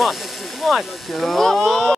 Come on. Come on. Come on.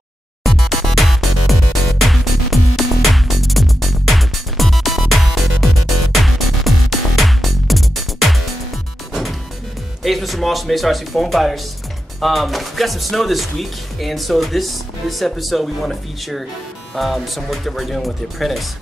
Hey, it's Mr. Moss from Mesa RC Foam Fighters. Um, we got some snow this week, and so this this episode we want to feature um, some work that we're doing with the apprentice.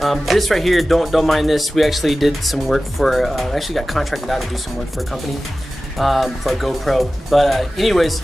Um, this right here, don't don't mind this. We actually did some work for. Uh, actually got contracted out to do some work for a company um, for a GoPro. But uh, anyways,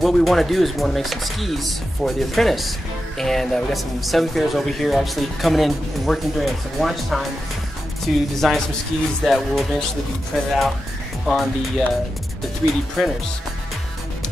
what we want to do is we want to make some skis for the apprentice, and uh, we got some seventh graders over here actually coming in and working during some lunch time to design some skis that will eventually be printed out on the uh, the 3D printers.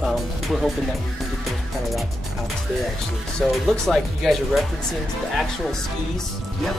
Um, we're hoping that we can get those printed out, out today, actually. So it looks like you guys are referencing to the actual skis. Yep.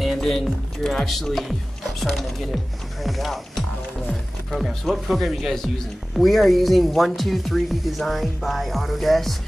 And then you're actually starting to get it printed out program. So what program are you guys using? We are using 123D Design by Autodesk.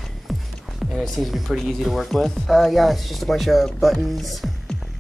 And it seems to be pretty easy to work with. Uh, yeah, it's just a bunch of buttons.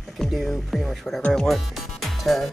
I can do pretty much whatever I want to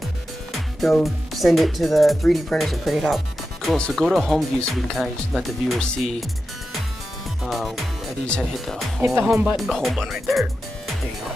go send it to the 3D printers and print it out. Cool. So go to home view so we can kind of let the viewer see. Uh, I think you just had to hit the home, Hit the home button. The home button right there. There you go.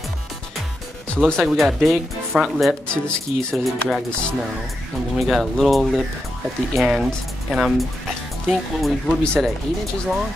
So it looks like we got a big front lip to the ski so it doesn't drag the snow, and then we got a little lip at the end. And I'm, I think what we what we said at eight inches long.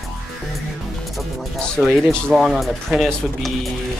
Something like that. So eight inches long on the apprentice would be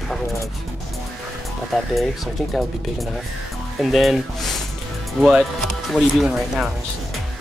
probably like not that big. So I think that would be big enough. And then what what are you doing right now?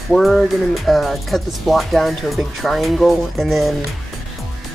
We're gonna uh, cut this block down to a big triangle and then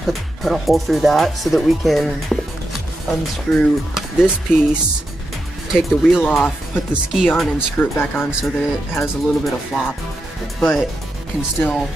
put, put a hole through that so that we can unscrew this piece, take the wheel off, put the ski on and screw it back on so that it has a little bit of flop, but can still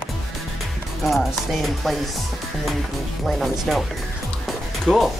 uh, stay in place and then we can land on the snow. Cool.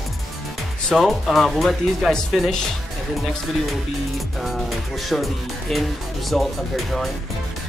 So uh, we'll let these guys finish, and then next video will be uh, we'll show the end result of their drawing,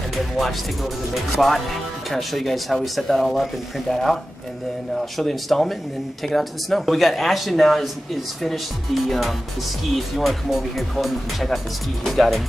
and then we'll actually take over the MakerBot and kind of show you guys how we set that all up and print that out, and then uh, show the installment, and then take it out to the snow. We got Ashton now is, is finished the um, the ski. If you want to come over here, Colton, you can check out the ski he's got him,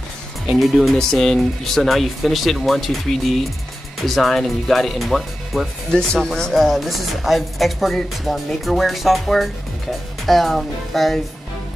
and you're doing this in. So now you finished it in one, two, three D design, and you got it in what what This software is uh, this is I've exported it to the Makerware software. okay. Um, I've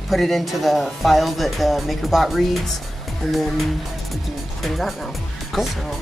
put it into the file that the MakerBot reads, and then we can print it out now. Cool. So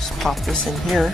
just pop this in here.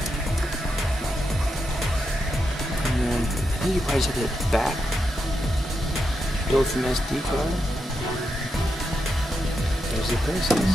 And then I think you probably just have to back. Build from SD card. There's the process.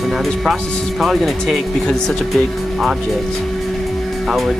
So now this process is probably going to take, because it's such a big object, I would,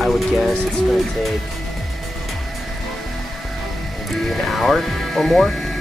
I would guess it's going to take maybe an hour or more.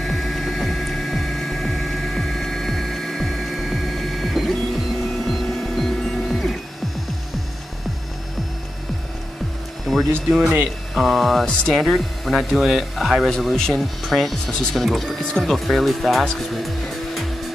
And we're just doing it uh, standard. We're not doing it a high resolution print, so it's just gonna go. It's gonna go fairly fast because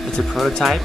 it's a prototype.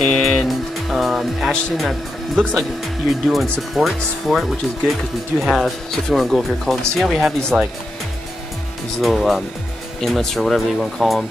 And um, Ashton, looks like you're doing supports for it, which is good because we do have. So if you want to go over here, Colton, see how we have these like these little um, inlets or whatever you want to call them,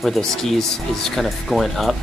where the skis is kind of going up.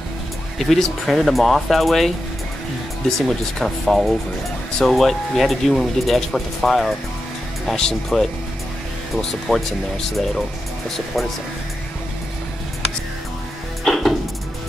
If we just printed them off that way, this thing would just kind of fall over. So what we had to do when we did the export to file, Ashton put little supports in there so that it'll, it'll support itself.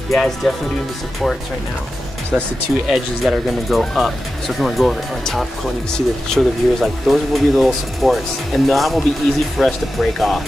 Yeah, it's definitely doing the supports right now. So that's the two edges that are going to go up. So if you want to go over on top, Cole, you can see the show the viewers like those will be the little supports, and that will be easy for us to break off.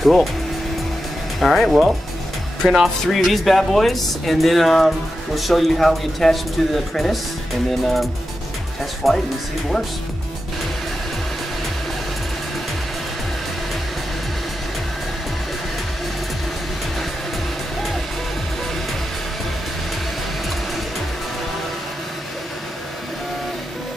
Cool. All right, well, print off three of these bad boys, and then um, we'll show you how we attach them to the apprentice, and then um, test flight and see if it works.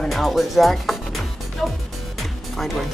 have an outlet, Zach? Nope. Find one.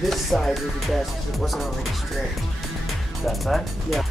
This side would the best because it wasn't already straight. That side? Yeah.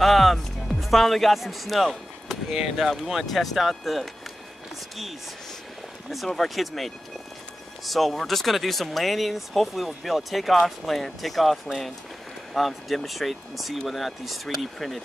Um, we finally got some snow, and uh, we want to test out the, the skis that some of our kids made. So we're just gonna do some landings. Hopefully, we'll be able to take off land, take off land, um, to demonstrate and see whether or not these 3D printed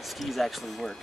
skis actually work.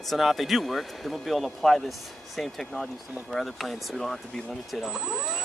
So now, if they do work, then we'll be able to apply this same technology to some of our other planes, so we don't have to be limited on stuff.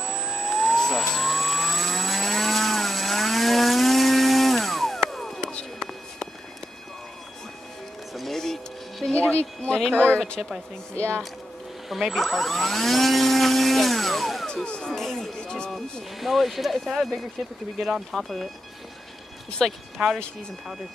More They need more of a curved. chip, I think. maybe. Yeah. Or maybe harder. No, it should, if it had a bigger chip, it could be good on top of it. Just like powder skis and powder.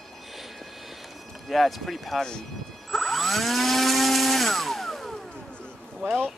yeah, it's pretty powdery. Well,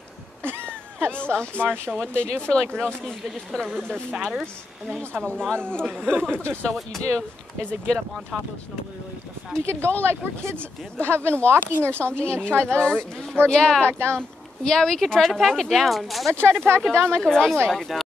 That sucks. Marshall, what they do for like real skis, they just put a they're fatter and they just have a lot of movement. so what you do is they get up on top of the snow literally with the fat. We could go like where kids have been walking or something and try throw that. it Or yeah. Yeah. back down. Yeah, we could try to pack it down. Let's try to pack it down like a Yeah, runway. pack it.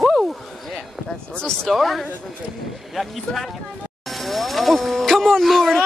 Woo! It's a start. Yeah, keep packing. Oh, Come on, Lord!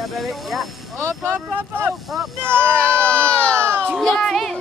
Yeah,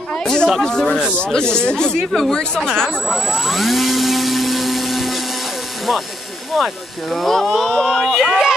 I Sucks, we're running out of snow. Let's see if it works on the. Come on, come on. Oh yeah!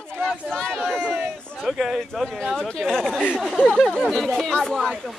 It's okay, it's okay, it's okay.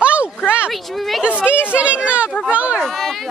Oh crap! the ski's hitting the uh, propeller.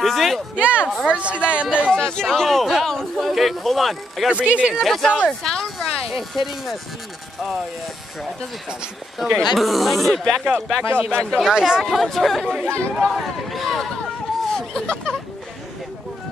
Is it? Yes. I heard see that and there's that Oh. Okay, hold on. I gotta bring it in. the Heads up. propeller. Sound right. It's hitting the ski. Oh yeah. Crap. That doesn't sound. Okay, that's it. back up, back up, back up. Guys.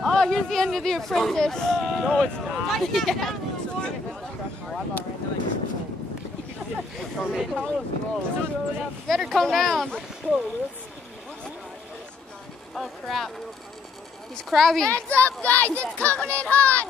Oh, here's the end of the apprentice. No, it's not. Better come down. Oh crap. He's crabbing. Heads up, guys! It's coming in hot.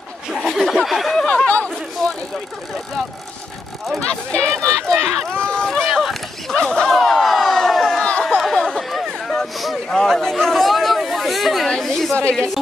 I stand my ground!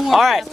All right.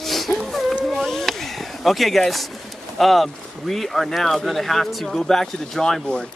Okay, guys. Um, we are now going to have to go back to the drawing board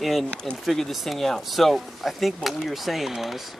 and and figure this thing out. So I think what we were saying was,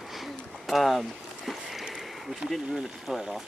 um, which we didn't ruin the propeller at all,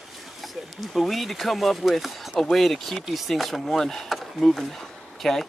but we need to come up with a way to keep these things from one moving. Okay,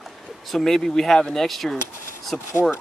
so maybe we have an extra support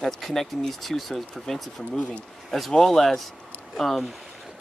that's connecting these two, so it prevents it from moving, as well as um,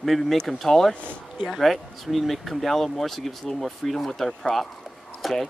maybe make them taller. Yeah. Right. So we need to make it come down a little more, so it gives us a little more freedom with our prop. Okay.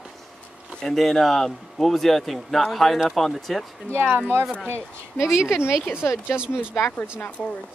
And then um, what was the other thing? Not high enough on the tip. Yeah, more of a pitch. Maybe you could make it so it just moves backwards, not forwards.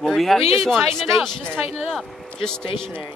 Well, we have We We just need to want tighten it up. Just tighten it up. Just stationary.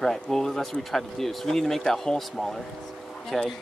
right. Well, that's what we tried to do. So we need to make that hole smaller. Okay.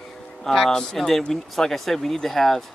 Um, and then we, so like I said, we need to have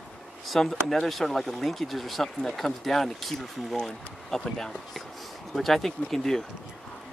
some another sort of like a linkages or something that comes down to keep it from going up and down, which I think we can do.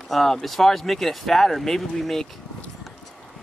Um, as far as making it fatter, maybe we make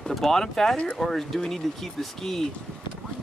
the bottom fatter, or do we need to keep the ski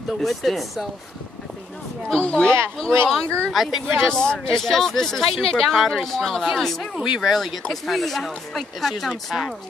The width thin. itself, I think. the width? Yeah, with, longer. I think we Yeah, just, longer. Just just, this just is tighten it super down powdery snow that we, we rarely get this If kind we of snow have, here. like It's pack usually packed.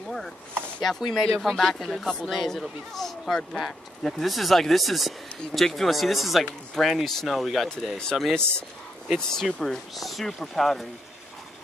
Yeah, if we maybe Yeah, if we come get back in a couple snow. days, it'll be hard packed. Yeah, because this is like this is Jake. If you want to see, this is like brand new snow we got today. So I mean, it's it's super super powdery,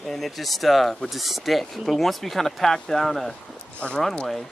and it just uh, would just stick. But once we kind of pack down a, a runway,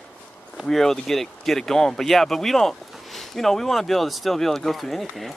we were able to get it get it going. But yeah, but we don't, you know, we want to be able to still be able to go through anything.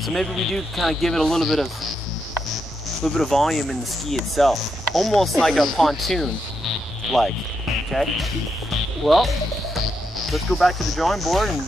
So maybe we do kind of give it a little bit of a little bit of volume in the ski itself, almost like a pontoon, like. Okay. Well, let's go back to the drawing board and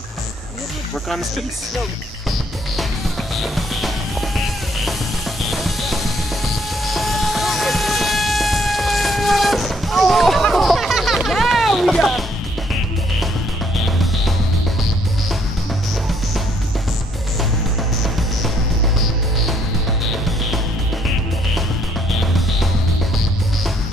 work on the skis.